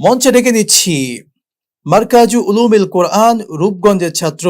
মঞ্চে ডেকে নিচ্ছি মার্কাজু উলুমিল কোরআন রূপগঞ্জের ছাত্র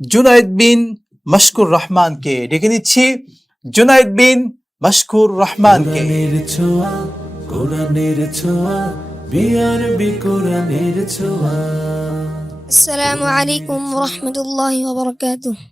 জুনায়দ বিন মশকুর রহমানকে ডেকে নিচ্ছি। জুনায়দ বিন মশকুর রহমানকে। আসসালামু আলাইকুম রহমতুল্লাহ ওবারাকাতুহু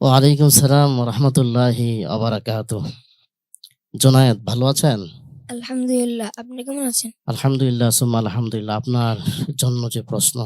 ওয়ালাইকুম সালাম রহমতুল্লাহি ওবারাকাতুহু জোনায়েদ ভালো আছেন? الحمد لله আপনি কেমন আছেন আলহামদুলিল্লাহ সুম্মা আলহামদুলিল্লাহ আপনার জন্য যে প্রশ্ন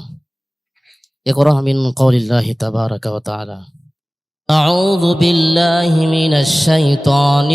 اقرأ من قول الله تبارك وتعالى أعوذ بالله من الشيطان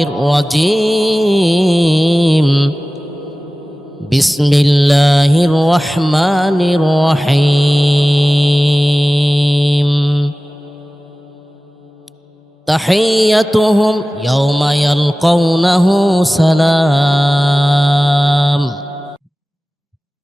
الرجيم بسم الله الرحمن الرحيم تحيتهم يوم يلقونه سلام.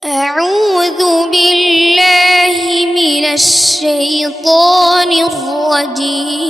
أعوذ بالله من الشيطان الرجيم.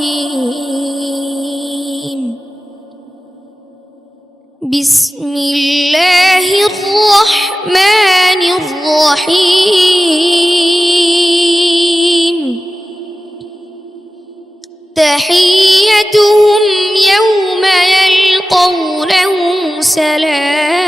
بسم الله الرحمن الرحيم. تحيتهم يوم يلقونه سلام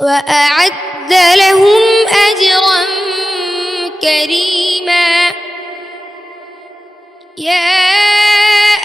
وأعد لهم أجرا كريما يا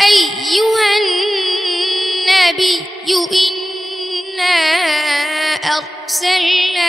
أيها النبي إنا أرسلناك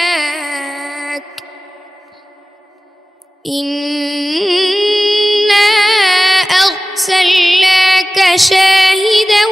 أرسلناك شاهدا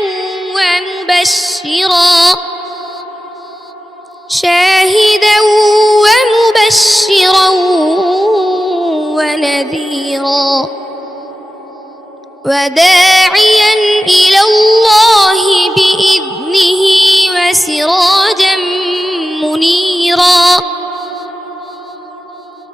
ومبشرا. شاهدا ومبشرا ونذيرا. وداعيا إلى الله بإذنه وسراجا منيرا.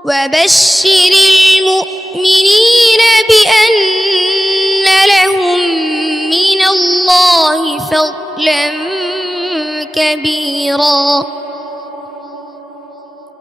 وبشر المؤمنين بأن لهم من الله فضلا كبيرا.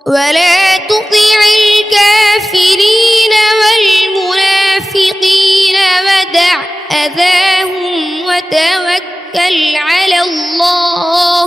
ولا تطع الكافرين والمنافقين ودع أذاهم وتوكل على الله.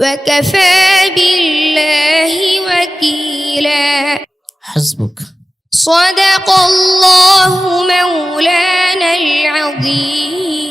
وكفى بالله وكيلا. حسبك. صدق الله مولانا العظيم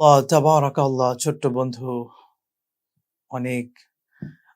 আল্লাহ তাবারাক আল্লাহ ছোট্ট বন্ধু অনেক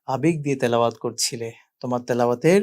আবেগ দিয়ে তেলাওয়াত করছিলে তোমার তেলাওয়াতের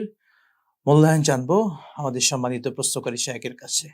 মূল্যায়ন জানবো আমাদের সম্মানিত প্রশ্নকারী শায়কের কাছে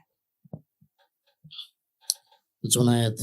জোনায়েদ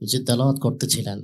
যে তেলাওয়াত করতেছিলেন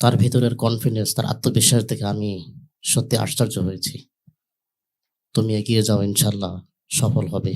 তার ভিতরের কনফিডেন্স তার আত্মবিশ্বাস দেখে আমি সত্যি আশ্চর্য হয়েছি। তুমি এগিয়ে যাও ইনশাল্লাহ সফল হবে।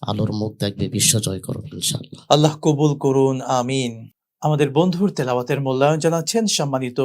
আলোর মুখ দেখবে বিশ্ব জয় করবে ইনশাল্লাহ আল্লাহ কবুল করুন আমিন। আমাদের বন্ধুর তেলাওয়াতের মূল্যায়ন জানাচ্ছেন সম্মানিত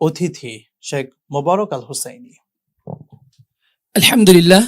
অতিথি শেখ মোবারক আল হুসাইনি। আলহামদুলিল্লাহ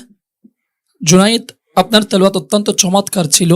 জুনাইদ আপনার তেলাওয়াত অত্যন্ত চমৎকার ছিল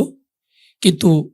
কিন্তু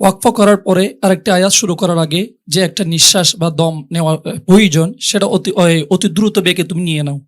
ওয়াকফা করার পরে আরেকটা আয়াত শুরু করার আগে যে একটা নিঃশ্বাস বা দম নেওয়া প্রয়োজন, সেটা অতি অতি দ্রুত বেগে তুমি নিয়ে নাও।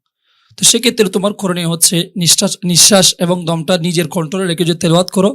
তো সেক্ষেত্রে তোমার করণীয় হচ্ছে নিঃশ্বাস নিঃশ্বাস এবং দমটা নিজের কন্ট্রোলে রেখে যদি তেলাওয়াত করো,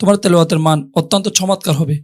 তোমার তেলাওয়াতের মান অত্যন্ত চমৎকার হবে।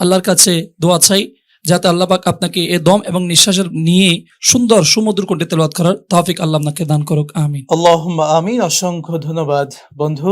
আল্লাহর কাছে দোয়া চাই যাতে আল্লাহ পাক আপনাকে এ দম এবং নিঃশ্বাসের নিয়ে সুন্দর সুমধুর কণ্ঠে তেলাওয়াত করার তৌফিক আল্লাহ আপনাকে দান করুক। আমিন। আল্লাহ আমিন। অসংখ্য ধন্যবাদ। বন্ধু,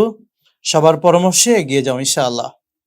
সবার পরামর্শে এগিয়ে যাও ইনশাআল্লাহ।